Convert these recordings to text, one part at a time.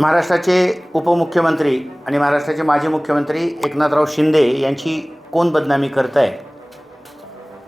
महाराष्ट्राचे उपमुख्यमंत्री आणि महाराष्ट्राचे माजी मुख्यमंत्री एकनाथराव शिंदे यांची कोण बदनामी करत आहे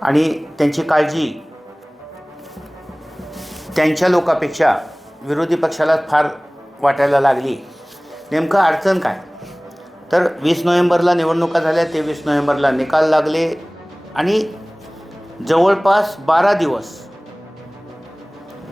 आणि त्यांची काळजी त्यांच्या लोकापेक्षा विरोधी पक्षाला फार वाटायला लागली. नेमकं अडचण काय? तर वीस नोव्हेंबरला निवडणुका झाल्या तेवीस नोव्हेंबरला निकाल लागले आणि जवळपास बारा दिवस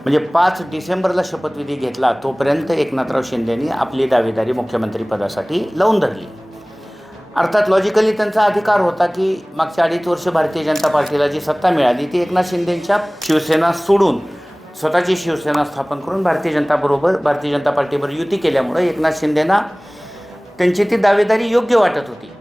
म्हणजे पाच डिसेंबरला शपथविधी घेतला तोपर्यंत एकनाथराव शिंदेनी आपली दावेदारी मुख्यमंत्रीपदासाठी लावून धरली. अर्थात लॉजिकली त्यांचा अधिकार होता की मागच्या अडीच वर्ष भारतीय जनता पार्टीला जी सत्ता मिळाली ती एकनाथ शिंदेंच्या शिवसेना सोडून स्वतःची शिवसेना स्थापन करून भारतीय जनताबरोबर भारतीय जनता पार्टीवर युती केल्यामुळं एकनाथ शिंदेना त्यांची ती दावेदारी योग्य वाटत होती.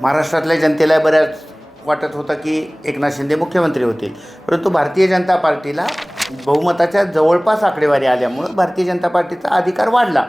महाराष्ट्रातल्या जनतेला बऱ्याच वाटत होतं की एकनाथ शिंदे मुख्यमंत्री होतील. परंतु भारतीय जनता पार्टीला बहुमताच्या जवळपास आकडेवारी आल्यामुळं भारतीय जनता पार्टीचा अधिकार वाढला.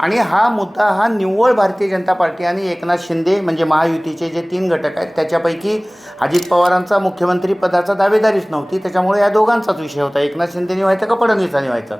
आणि हा मुद्दा हा निव्वळ भारतीय जनता पार्टी आणि एकनाथ शिंदे म्हणजे महायुतीचे जे तीन घटक आहेत त्याच्यापैकी अजित पवारांचा मुख्यमंत्रीपदाचा दावेदारीच नव्हती. त्याच्यामुळे या दोघांचाच विषय होता. एकनाथ शिंदेने व्हायचं का फडणवीसांनी व्हायचं?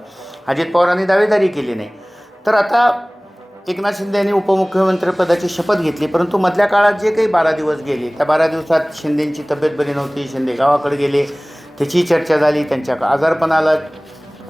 अजित पवारांनी दावेदारी केली नाही. तर आता एकनाथ शिंदे यांनी उपमुख्यमंत्रीपदाची शपथ घेतली परंतु मधल्या काळात जे काही बारा दिवस गेले त्या बारा दिवसात शिंदेंची तब्येत बरी नव्हती शिंदे गावाकडे गेले त्याची चर्चा झाली त्यांच्या आजारपणाला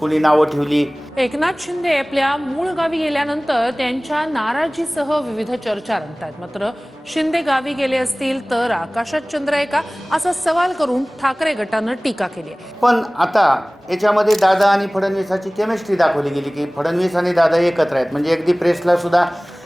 कुणी नावं ठेवली. एकनाथ शिंदे आपल्या मूळ गावी गेल्यानंतर त्यांच्या नाराजीसह विविध चर्चा रंगतात. मात्र शिंदे गावी गेले असतील तर आकाशात चंद्र आहे का? असा सवाल करून ठाकरे गटानं टीका केली आहे. पण आता याच्यामध्ये दादा आणि फडणवीसाची केमिस्ट्री दाखवली गेली की फडणवीस आणि दादा एकत्र आहेत. म्हणजे अगदी प्रेसला सुद्धा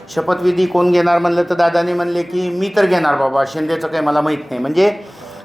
शपथविधी कोण घेणार म्हणलं तर दादाने म्हणले की मी तर घेणार बाबा शिंदेचं काही मला माहीत नाही. म्हणजे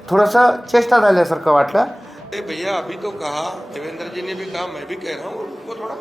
थोडंसं चेष्टा झाल्यासारखं वाटलं. अरे भैया अभी तो कहा देवेंद्र जी ने भी कहा मैं भी कह रहा हूँ रुको थोड़ा।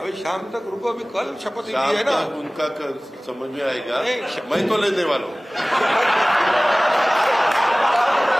अभी शाम तक रुको अभी कल शपथ ली है ना। उनका कर- समझ में आएगा। मैं तो लेने वाला हूँ।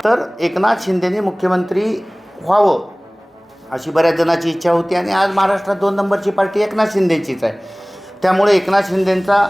तर एकनाथ शिंदेने मुख्यमंत्री व्हावं अशी बऱ्याच जणांची इच्छा होती आणि आज महाराष्ट्रात दोन नंबरची पार्टी एकनाथ शिंदेचीच आहे. त्यामुळे एकनाथ शिंदेंचा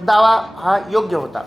दावा हा योग्य होता.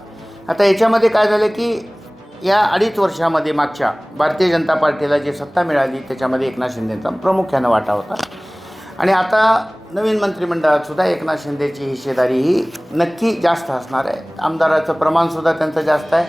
आता याच्यामध्ये काय झालं की या अडीच वर्षामध्ये मागच्या भारतीय जनता पार्टीला जी सत्ता मिळाली त्याच्यामध्ये एकनाथ शिंदेचा प्रामुख्यानं वाटा होता. आणि आता नवीन मंत्रिमंडळात सुद्धा एकनाथ शिंदेची हिस्सेदारी ही नक्की जास्त असणार आहे. आमदाराचं प्रमाणसुद्धा त्यांचं जास्त आहे.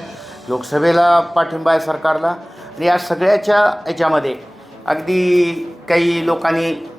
लोकसभेला पाठिंबा आहे सरकारला. आणि या सगळ्याच्या याच्यामध्ये अगदी काही लोकांनी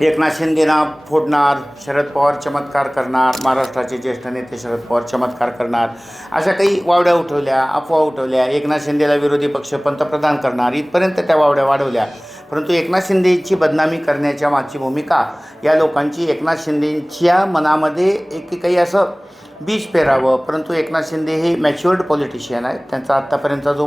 एकनाथ शिंदेना फोडणार शरद पवार चमत्कार करणार महाराष्ट्राचे ज्येष्ठ नेते शरद पवार चमत्कार करणार. अशा काही वावड्या उठवल्या अफवा उठवल्या एकनाथ शिंदेला विरोधी पक्ष पंतप्रधान करणार इथपर्यंत त्या वावड्या वाढवल्या. परंतु एकनाथ शिंदेची बदनामी करण्याच्या मागची भूमिका या लोकांची एकनाथ शिंदेच्या मनामध्ये एक काही असं बीज पेरावं. परंतु एकनाथ शिंदे हे मॅच्युअर्ड पॉलिटिशियन आहेत. त्यांचा आत्तापर्यंतचा जो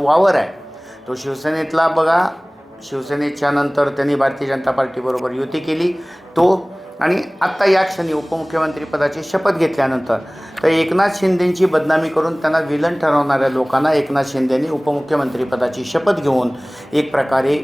वावर आहे तो शिवसेनेतला बघा शिवसेनेच्या नंतर त्यांनी भारतीय जनता पार्टीबरोबर युती केली. तो आणि आत्ता या क्षणी उपमुख्यमंत्रीपदाची शपथ घेतल्यानंतर. तर एकनाथ शिंदेंची बदनामी करून त्यांना विलन ठरवणाऱ्या लोकांना एकनाथ शिंदेंनी उपमुख्यमंत्रीपदाची शपथ घेऊन एक प्रकारे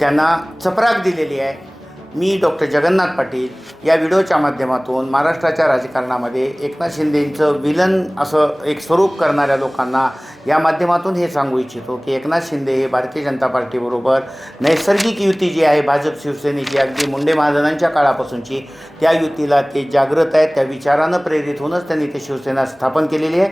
त्यांना चपराक दिलेली आहे. मी डॉक्टर जगन्नाथ पाटील या व्हिडिओच्या माध्यमातून महाराष्ट्राच्या राजकारणामध्ये एकनाथ शिंदेंचं विलन असं एक स्वरूप करणाऱ्या लोकांना या माध्यमातून हे सांगू इच्छितो की एकनाथ शिंदे हे भारतीय जनता पार्टीबरोबर नैसर्गिक युती जी आहे भाजप शिवसेनेची अगदी मुंडे महाजनांच्या काळापासूनची त्या युतीला ते जागृत आहेत त्या विचारानं प्रेरित होऊनच त्यांनी ते शिवसेना स्थापन केलेली आहे.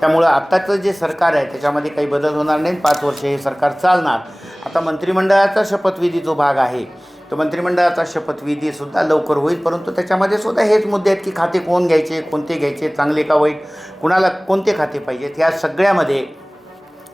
त्यामुळं आत्ताचं जे सरकार आहे त्याच्यामध्ये काही बदल होणार नाही पाच वर्ष हे सरकार चालणार. आता मंत्रिमंडळाचा शपथविधी जो भाग आहे तो मंत्रिमंडळाचा शपथविधीसुद्धा लवकर होईल परंतु त्याच्यामध्ये सुद्धा हेच मुद्दे आहेत की खाते कोण घ्यायचे कोणते घ्यायचे चांगले का वाईट कुणाला कोणते खाते पाहिजेत ह्या सगळ्यामध्ये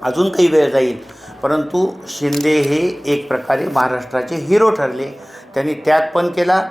अजून काही वेळ जाईल. परंतु शिंदे हे एक प्रकारे महाराष्ट्राचे हिरो ठरले. त्यांनी त्याग पण केला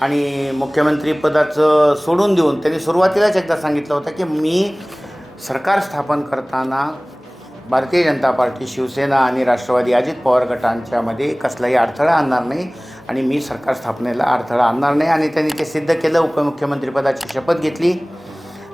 आणि मुख्यमंत्रीपदाचं सोडून देऊन त्यांनी सुरुवातीलाच एकदा सांगितलं होतं की मी सरकार स्थापन करताना भारतीय जनता पार्टी शिवसेना आणि राष्ट्रवादी अजित पवार गटांच्यामध्ये कसलाही अडथळा आणणार नाही आणि मी सरकार स्थापनेला अडथळा आणणार नाही आणि त्यांनी ते सिद्ध केलं. उपमुख्यमंत्रीपदाची शपथ घेतली.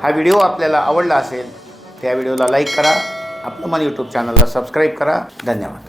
हा व्हिडिओ आपल्याला आवडला असेल त्या व्हिडिओला लाईक करा. आपलं मन यूट्यूब चॅनलला सबस्क्राईब करा. धन्यवाद.